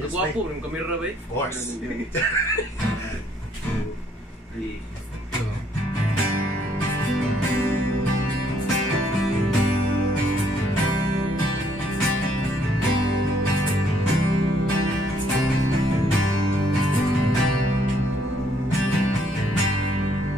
Nagwapo yung kamera ba eh? Of course. Three.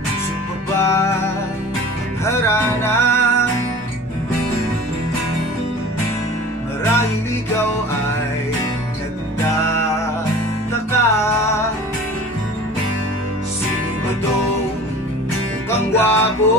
Gusto pa ba ang harana? Mukhang gwapo?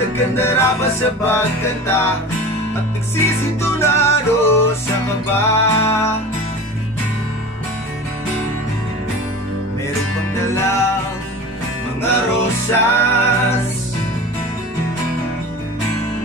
Nagkandara pa sa pagkanta? At nagsisintunado sa kaba? Meron pang dalang mga rosas.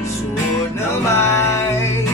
Suot na may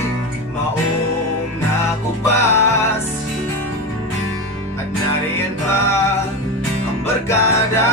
maong nakupas. At nariyan pa ang barkada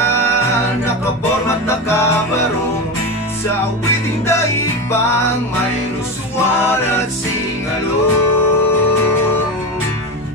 Nakaporma at nakabarong Sa awiting daig pang may lusuan at singalong.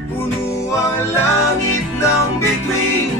Puno ang langit ng bituin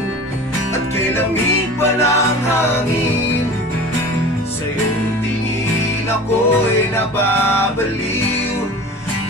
At kay lamig pa ng hangin. Sa iyong tingin ako'y nababaliw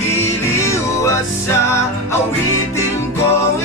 Giliw at sa awitin kong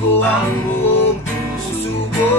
ko ang buong puso ko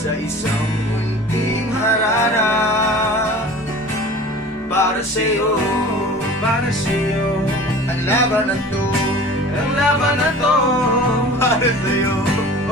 Sa isang munting harana Para sa'yo, para sa'yo. Ang laban na to, ang laban na to Para sa'yo,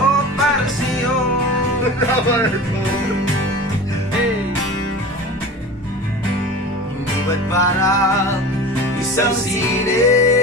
oh para sa'yo. Ang laban na to. Hey! Hindi ba't parang isang sine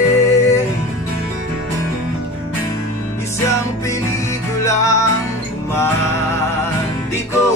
Isang pelikulang romantiko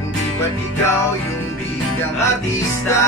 Hindi ba't ikaw yung bidang artista?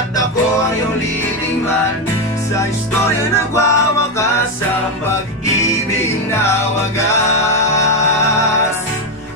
At ako ang iyong leading man Sa istorya nagwawakas ang pag-ibig na wagas.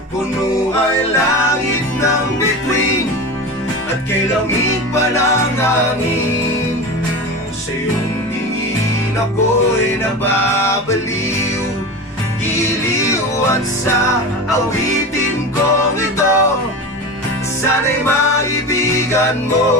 Puno ay langit ng bituin At kay lamig pa ng tingin ako'y nababaliw. Giliw at sa awitin kong ito Sana'y maibigan mo.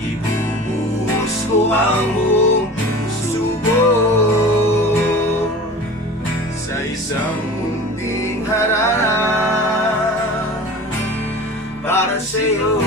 Ibubuhos ko ang buong puso Sa isang munting harana Para sa'yo.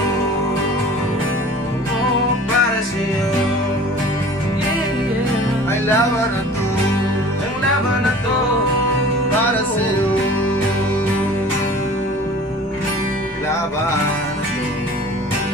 Oh, para sa'yo yeah. Ay laban na to Ang laban na to. Para sa'yo Laban na to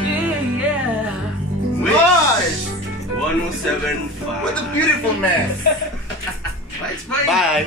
Yeah, yeah. Boys! 107.5. What a beautiful man! Bye, bye. Bye!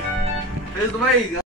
Bye, bye.